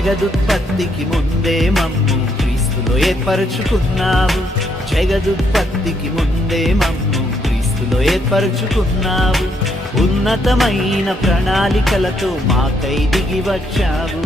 జగదుత్పత్తికి ముందే మమ్ము క్రీస్తులో ఏర్పరచుకున్నావు. జగదుత్పత్తికి ముందే మమ్ము క్రీస్తులో ఏర్పరచుకున్నావు. ఉన్నతమైన ప్రణాళికలతో మాకై దిగి వచ్చావు.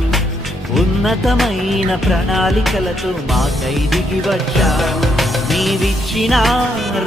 ఉన్నతమైన ప్రణాళికలతో మాకై దిగి వచ్చావు. నీవిచ్చిన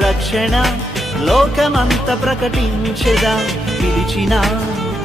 రక్షణ లోకమంత ప్రకటించదా? పిలిచిన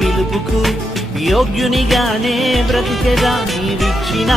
పిలుపుకు యోగ్యునిగానే బ్రతికెదా నీవిచ్చిన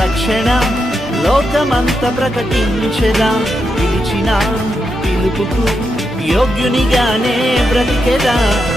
రక్షణ లోకమంత ప్రకటించెదా పిలిచిన పిలుపుకు యోగ్యునిగానే బ్రతికెదా?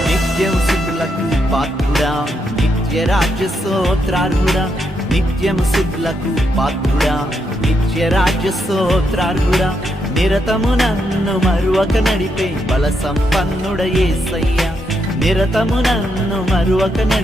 నిత్యం శుద్ధులకు పాత్రుడా నిత్య రాజ్య స్తోత్రార్హుడా నిత్యం శుద్ధులకు పాత్రుడా నిత్య రాజ్య స్తోత్రార్హుడా నిరతము నన్ను మరువక నడిపే బల సంపన్నుడయే సయ్యా. నిరతము నన్ను మరువక నడి